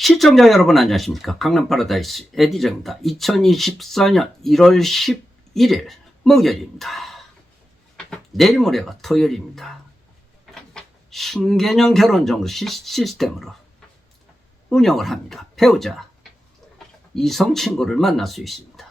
시청자 여러분 안녕하십니까? 강남 파라다이스 에디정입니다. 2024년 1월 11일 목요일입니다. 내일 모레가 토요일입니다. 신개념 결혼정보 시- 시스템으로 운영을 합니다. 배우자 이성 친구를 만날 수 있습니다.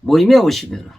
모임에 오시면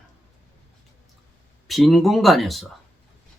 빈 공간에서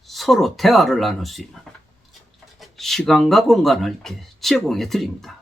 서로 대화를 나눌 수 있는 시간과 공간을 이렇게 제공해 드립니다.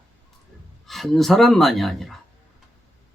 한 사람만이 아니라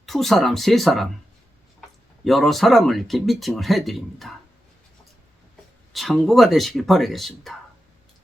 두 사람, 세 사람, 여러 사람을 이렇게 미팅을 해 드립니다. 참고가 되시길 바라겠습니다.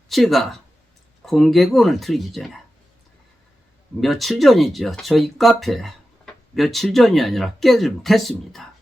제가 공개구원을 드리기 전에 며칠 전이죠. 저희 카페 며칠 전이 아니라 꽤 좀 됐습니다.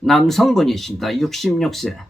남성분이십니다. 66세.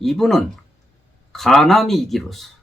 이분은 가남이기로서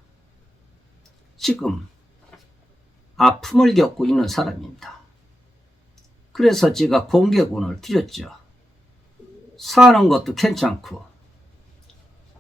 지금 아픔을 겪고 있는 사람입니다. 그래서 제가 공개군을 드렸죠. 사는 것도 괜찮고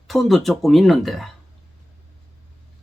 돈도 조금 있는데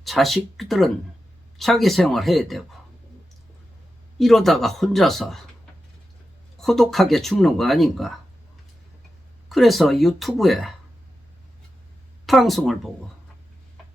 자식들은 자기 생활 해야 되고 이러다가 혼자서 고독하게 죽는 거 아닌가. 그래서 유튜브에 방송을 보고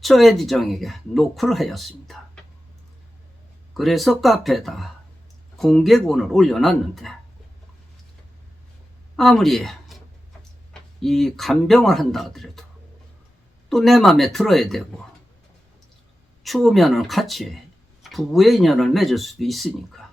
저 에디정에게 노크를 하였습니다. 그래서 카페에다 공개군을 올려놨는데 아무리 이 간병을 한다 하더라도 또 내 맘에 들어야 되고 추우면은 같이 부부의 인연을 맺을 수도 있으니까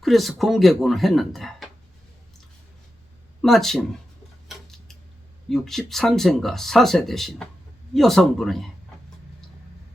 그래서 공개군을 했는데 마침 63세인가 4세 되신 여성분이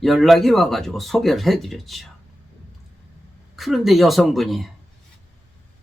연락이 와가지고 소개를 해드렸죠. 그런데 여성분이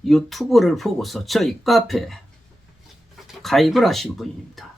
유튜브를 보고서 저희 카페에 가입을 하신 분입니다.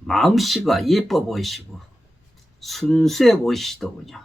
마음씨가 예뻐 보이시고 순수해 보이시더군요.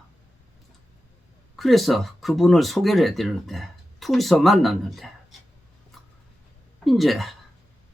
그래서 그분을 소개를 해드리는데 둘이서 만났는데 이제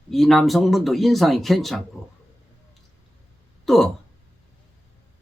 이 남성분도 인상이 괜찮고 또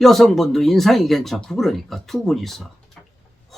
여성분도 인상이 괜찮고 그러니까 두 분이서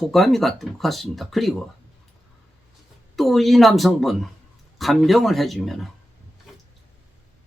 호감이 갔던 것 같습니다. 그리고 또 이 남성분 간병을 해주면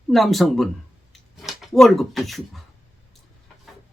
남성분 월급도 주고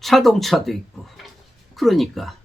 자동차도 있고 그러니까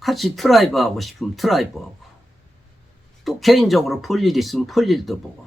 같이 드라이브 하고 싶으면 드라이브 하고 또 개인적으로 볼 일 있으면 볼 일도 보고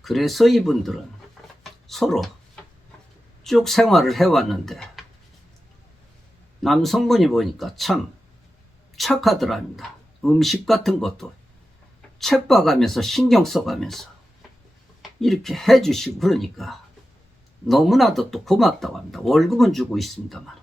그래서 이분들은 서로 쭉 생활을 해왔는데 남성분이 보니까 참 착하더랍니다. 음식 같은 것도 책 봐가면서 신경 써가면서 이렇게 해주시고 그러니까 너무나도 또 고맙다고 합니다. 월급은 주고 있습니다만.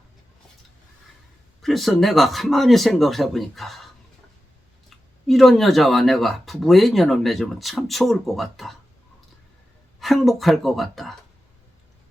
그래서 내가 가만히 생각을 해보니까 이런 여자와 내가 부부의 인연을 맺으면 참 좋을 것 같다. 행복할 것 같다.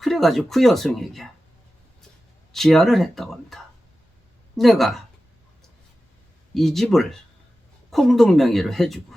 그래가지고 그 여성에게 제안을 했다고 합니다. 내가 이 집을 공동명의로 해주고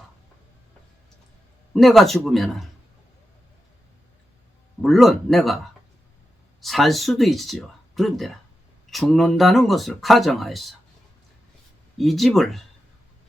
내가 죽으면은 물론 내가 살 수도 있지요. 그런데 죽는다는 것을 가정하여서 이 집을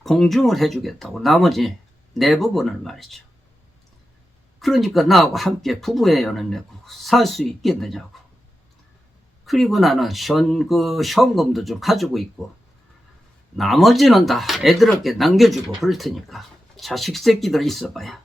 공중을 해주겠다고 나머지 내 부분을 말이죠. 그러니까 나하고 함께 부부의 연을 맺고 살 수 있겠느냐고. 그리고 나는 현, 그, 현금도 좀 가지고 있고, 나머지는 다 애들에게 남겨주고 그럴 테니까, 자식 새끼들 있어봐야.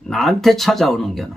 나한테 찾아오는 게는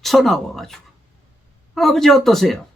전화 와가지고, 아버지 어떠세요?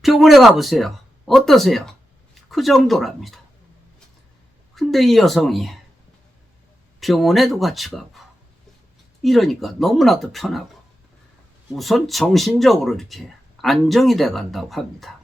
병원에 가보세요. 어떠세요? 그 정도랍니다. 근데 이 여성이 병원에도 같이 가고, 이러니까 너무나도 편하고 우선 정신적으로 이렇게 안정이 돼 간다고 합니다.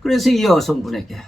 그래서 이 여성분에게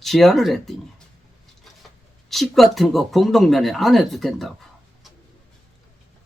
제안을 했더니 집 같은 거 공동면에 안 해도 된다고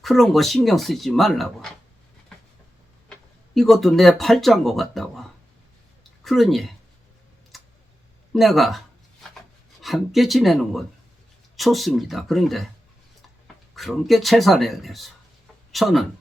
그런 거 신경 쓰지 말라고 이것도 내 팔자인 것 같다고 그러니 내가 함께 지내는 건 좋습니다. 그런데 그런 게 재산에 대해서 저는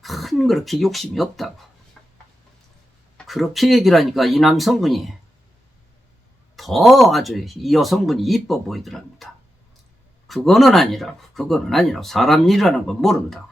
큰 그렇게 욕심이 없다고. 그렇게 얘기를 하니까 이 남성분이 더 아주 이 여성분이 이뻐 보이더랍니다. 그거는 아니라고, 그거는 아니라고. 사람 일이라는 건 모른다고.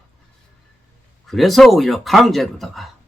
그래서 오히려 강제로다가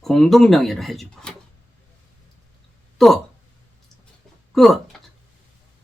공동명예를 해주고 또 그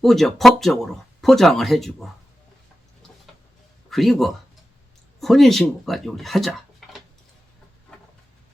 뭐죠 법적으로 포장을 해주고 그리고 혼인신고까지 우리 하자.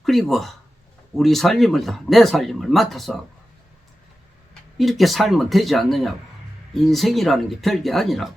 그리고 우리 살림을 다 내 살림을 맡아서 하고 이렇게 살면 되지 않느냐고. 인생이라는 게 별게 아니라고.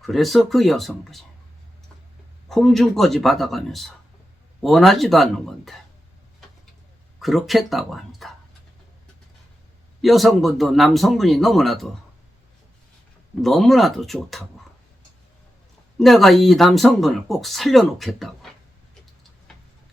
그래서 그 여성분이 홍준까지 받아가면서 원하지도 않는 건데 그렇게 했다고 합니다. 여성분도 남성분이 너무나도 너무나도 좋다고 내가 이 남성분을 꼭 살려놓겠다고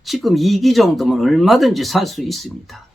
지금 2기 정도면 얼마든지 살 수 있습니다.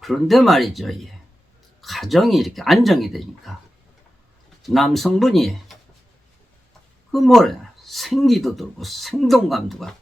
그런데 말이죠. 예. 가정이 이렇게 안정이 되니까 남성분이 그 뭐래 생기도 들고 생동감도 갖고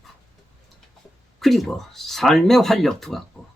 그리고 삶의 활력도 갖고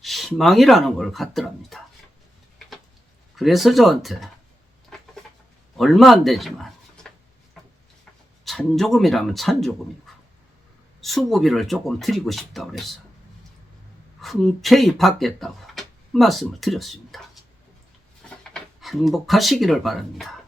희망이라는 걸 갖더랍니다. 그래서 저한테 얼마 안 되지만 찬조금이라면 찬조금이고 수고비를 조금 드리고 싶다 그래서 흔쾌히 받겠다고 말씀을 드렸습니다. 행복하시기를 바랍니다.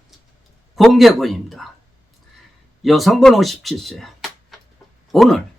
공개군입니다. 여성분 57세. 오늘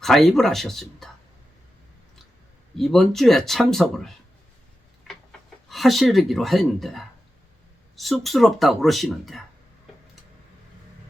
가입을 하셨습니다. 이번 주에 참석을 하시기로 했는데 쑥스럽다고 그러시는데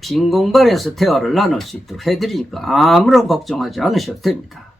빈 공간에서 대화를 나눌 수 있도록 해드리니까 아무런 걱정하지 않으셔도 됩니다.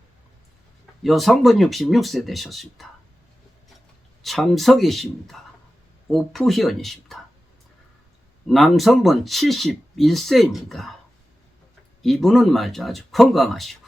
여성분 66세 되셨습니다. 참석이십니다. 오프 희연이십니다. 남성분 71세입니다. 이분은 말이죠. 아주 건강하시고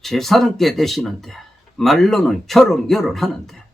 재산은 꽤 되시는데 말로는 결혼 결혼하는데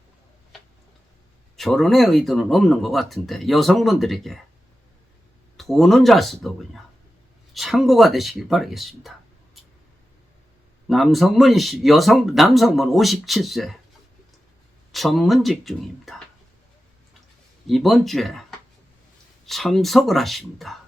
결혼의 의도는 없는 것 같은데 여성분들에게 돈은 잘 쓰더군요. 참고가 되시길 바라겠습니다. 남성분 이 여성 남성분 57세 전문직 중입니다. 이번 주에 참석을 하십니다.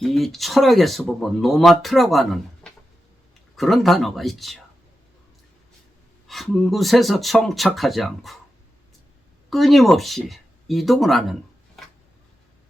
이 철학에서 보면 노마트라고 하는 그런 단어가 있죠. 한 곳에서 정착하지 않고 끊임없이 이동을 하는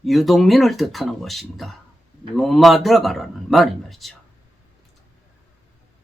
유동민을 뜻하는 것입니다. 노마드라가라는 말이 말이죠.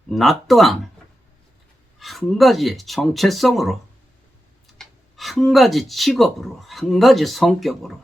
나 또한 한 가지 정체성으로 한 가지 직업으로, 한 가지 성격으로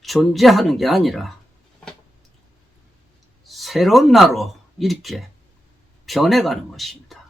존재하는 게 아니라 새로운 나로 이렇게 변해가는 것입니다.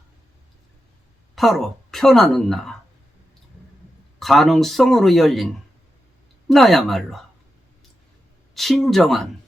바로 편하는 나, 가능성으로 열린 나야말로 진정한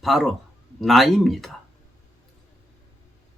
바로 나입니다.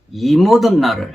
이 모든 나를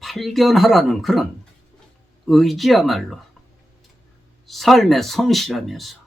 발견하라는 그런 의지야말로 삶에 성실하면서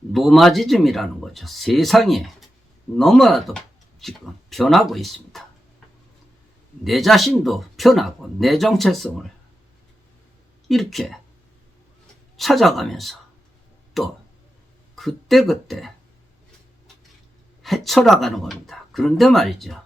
노마지즘이라는 거죠. 세상이 너무나도 지금 변하고 있습니다. 내 자신도 변하고 내 정체성을 이렇게 찾아가면서 또 그때그때 헤쳐나가는 겁니다. 그런데 말이죠.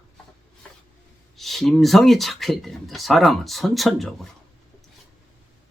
심성이 착해야 됩니다. 사람은 선천적으로.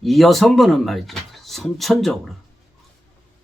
이 여성분은 말이죠. 선천적으로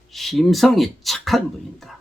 심성이 착한 분입니다.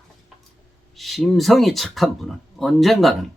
심성이 착한 분은 언젠가는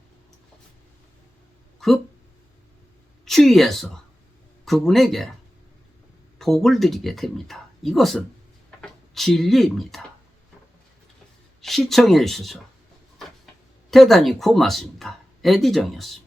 그 주위에서 그분에게 복을 드리게 됩니다. 이것은 진리입니다. 시청해 주셔서 대단히 고맙습니다. 에디정이었습니다.